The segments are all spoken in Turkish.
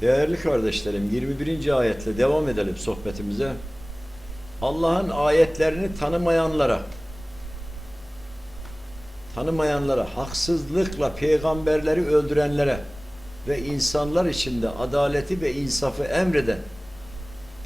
Değerli kardeşlerim 21. ayetle devam edelim sohbetimize. Allah'ın ayetlerini tanımayanlara tanımayanlara, haksızlıkla peygamberleri öldürenlere ve insanlar içinde adaleti ve insafı emreden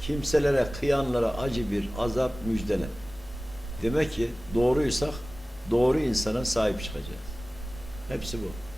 kimselere kıyanlara acı bir azap müjdele. Demek ki doğruysak doğru insana sahip çıkacağız. Hepsi bu.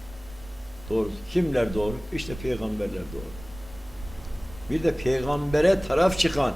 Doğru. Kimler doğru? İşte peygamberler doğru. Bir de peygambere taraf çıkan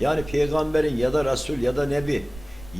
yani peygamberin ya da Resul ya da Nebi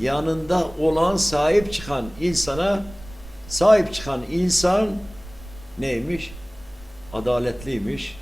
yanında olan sahip çıkan insana sahip çıkan insan neymiş? Adaletliymiş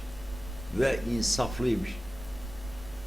ve insaflıymış.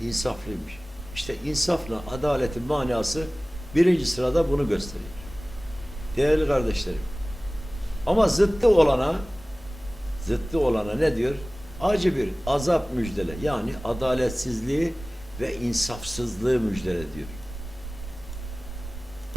İnsaflıymış. İşte insafla adaletin manası birinci sırada bunu gösteriyor. Değerli kardeşlerim. Ama zıttı olana zıttı olana ne diyor? Acı bir azap müjdele. Yani adaletsizliği ve insafsızlığı müjdele diyor.